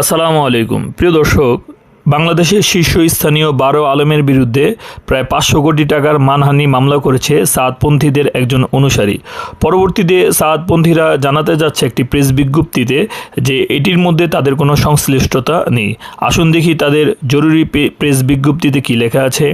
আসসালামু আলাইকুম। প্রিয় দর্শক বাংলাদেশের শীর্ষস্থানীয় বারো আলমের বিরুদ্ধে প্রায় পাঁচশো কোটি টাকার মানহানি মামলা করেছে সাদপন্থীদের একজন অনুসারী। পরবর্তীতে সাদপন্থীরা জানাতে যাচ্ছে একটি প্রেস বিজ্ঞপ্তিতে যে এটির মধ্যে তাদের কোনো সংশ্লিষ্টতা নেই। আসুন দেখি তাদের জরুরি প্রেস বিজ্ঞপ্তিতে কী লেখা আছে।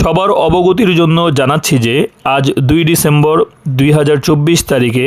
সবার অবগতির জন্য জানাচ্ছি যে, আজ দুই ডিসেম্বর দুই হাজার চব্বিশ তারিখে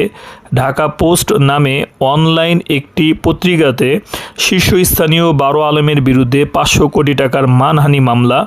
ঢাকা পোস্ট নামে অনলাইন একটি পত্রিকাতে শীর্ষস্থানীয় বারো আলমের বিরুদ্ধে পাঁচশো কোটি টাকার মানহানি মামলা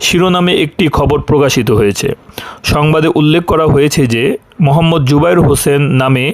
শিরোনামে একটি খবর প্রকাশিত হয়েছে। সংবাদে উল্লেখ করা হয়েছে যে, মোহাম্মদ জুবাইর হোসেন নামে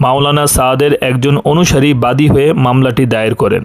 মাওলানা সাদের একজন অনুসারী বাদী হয়ে মামলাটি দায়ের করেন।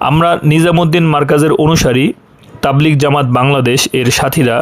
আমরা নিজামুদ্দিন মার্কাজের অনুসারী তাবলিগ জামাত বাংলাদেশ এর সাথীরা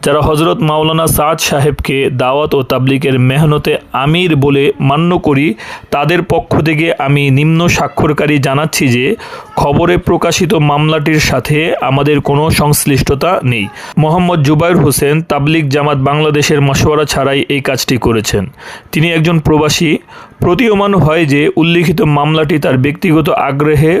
যারা হজরত মাওলানা সাদ সাহেবকে দাওয়াত ও তাবলিগের মেহনতে আমির বলে মান্য করি, তাদের পক্ষ থেকে আমি নিম্ন স্বাক্ষরকারী জানাচ্ছি যে, খবরে প্রকাশিত মামলাটির সাথে আমাদের কোনো সংশ্লিষ্টতা নেই। মোহাম্মদ জুবাইর হোসেন তাবলিগ জামাত বাংলাদেশের মশওয়ারা ছাড়াই এই কাজটি করেছেন। তিনি একজন প্রবাসী। প্রতীয়মান হয় যে, উল্লিখিত মামলাটি তার ব্যক্তিগত আগ্রহে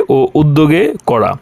ও উদ্যোগে করা।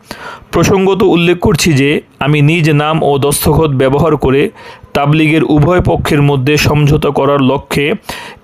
প্রসঙ্গত উল্লেখ করছি যে, আমি নিজ নাম ও দস্তখত ব্যবহার করে তাবলিগের উভয় পক্ষের মধ্যে সমঝোতা করার লক্ষ্যে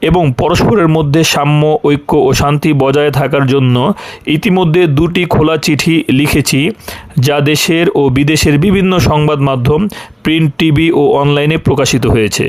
এবং পরস্পরের মধ্যে সাম্য, ঐক্য ও শান্তি বজায় থাকার জন্য ইতিমধ্যে দুটি খোলা চিঠি লিখেছি, যা দেশের ও বিদেশের বিভিন্ন সংবাদ মাধ্যম, প্রিন্ট টিভি ও অনলাইনে প্রকাশিত হয়েছে।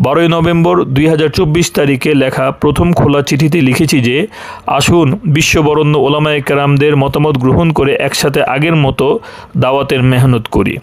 বারোই নভেম্বর দুই হাজার চব্বিশ তারিখে লেখা প্রথম খোলা চিঠিতে লিখেছি যে, আসুন বিশ্ববরণ্য ওলামায়ে কেরামদের মতামত গ্রহণ করে একসাথে আগের মতো দাওয়াতের মেহনত করি।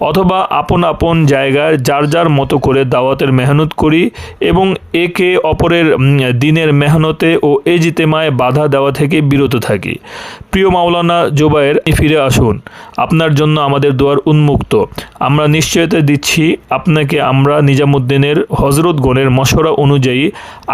অথবা আপন আপন জায়গায় যার যার মতো করে দাওয়াতের মেহনত করি এবং একে অপরের দিনের মেহনতে ও এ এজিতেমায় বাধা দেওয়া থেকে বিরত থাকি। প্রিয় মাওলানা জোবায়ের ফিরে আসুন। আপনার জন্য আমাদের দোয়ার উন্মুক্ত। আমরা নিশ্চয়তা দিচ্ছি আপনাকে আমরা নিজামুদ্দিনের হজরতগণের মশরা অনুযায়ী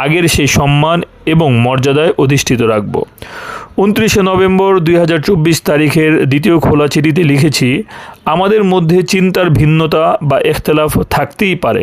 আগের সেই সম্মান এবং মর্যাদায় অধিষ্ঠিত রাখব। উনত্রিশে নভেম্বর দুই হাজার চব্বিশ তারিখের দ্বিতীয় খোলা চিঠিতে লিখেছি, আমাদের মধ্যে চিন্তার ভিন্নতা বা এখতলাফ থাকতেই পারে,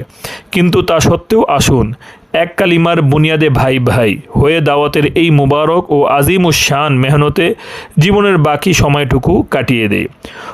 কিন্তু তা সত্ত্বেও আসুন এক কালিমার বুনিয়াদে ভাই ভাই হয়ে দাওয়াতের এই মুবারক ও আজিম ও শান মেহনতে জীবনের বাকি সময়টুকু কাটিয়ে দেয়।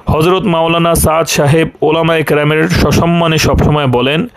হজরত মাওলানা সাদ সাহেব ওলামা একরামের সসম্মানে সবসময় বলেন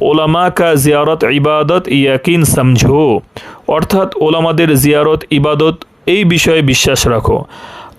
ওলামা কা জিয়ারত ইবাদত ইয়াকিন সমঝো। অর্থাৎ ওলামাদের জিয়ারত ইবাদত এই বিষয়ে বিশ্বাস রাখো।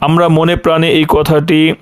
আমরা মনে প্রাণে এই কথাটি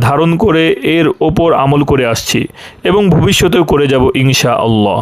ধারণ করে এর ওপর আমল করে আসছি এবং ভবিষ্যতেও করে যাব ইংশা আল্লাহ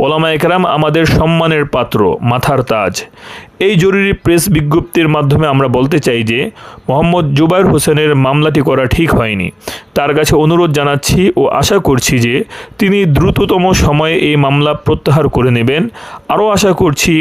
ওলামা একরাম আমাদের সম্মানের পাত্র, মাথার তাজ। এই জরুরি প্রেস বিজ্ঞপ্তির মাধ্যমে আমরা বলতে চাই যে মোহাম্মদ জুবাইর হোসেনের মামলাটি করা ঠিক হয়নি। তার কাছে অনুরোধ জানাচ্ছি ও আশা করছি যে তিনি দ্রুততম সময়ে এই মামলা প্রত্যাহার করে নেবেন। আরও আশা করছি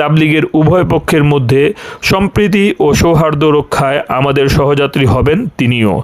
তাবলিগের উভয় পক্ষের মধ্যে সম্প্রীতি ও সৌহার্দ্য রক্ষায় আমাদের সহযাত্রী হবেন তিনিও।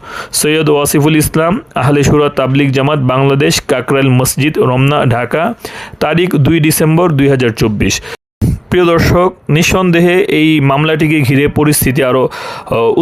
সৈয়দ ওয়াসিফুল ইসলাম আহলে সুরা তাবলিগ জামাত বাংলাদেশ, কাকরাইল মসজিদ, রমনা, ঢাকা। তারিখ দুই ডিসেম্বর দুই হাজার চব্বিশ। প্রিয় দর্শক, নিঃসন্দেহে এই মামলাটিকে ঘিরে পরিস্থিতি আরও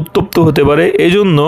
উত্তপ্ত হতে পারে। এজন্য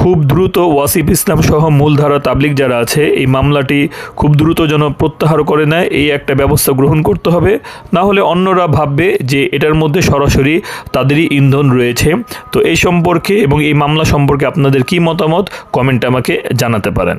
খুব দ্রুত ওয়াসিফ ইসলাম সহ মূলধারা তাবলিক যারা আছে, এই মামলাটি খুব দ্রুত যেন প্রত্যাহার করে নেয়, এই একটা ব্যবস্থা গ্রহণ করতে হবে। না হলে অন্যরা ভাববে যে এটার মধ্যে সরাসরি তাদেরই ইন্ধন রয়েছে। তো এই সম্পর্কে এবং এই মামলা সম্পর্কে আপনাদের কী মতামত? কমেন্টে আমাকে জানাতে পারেন।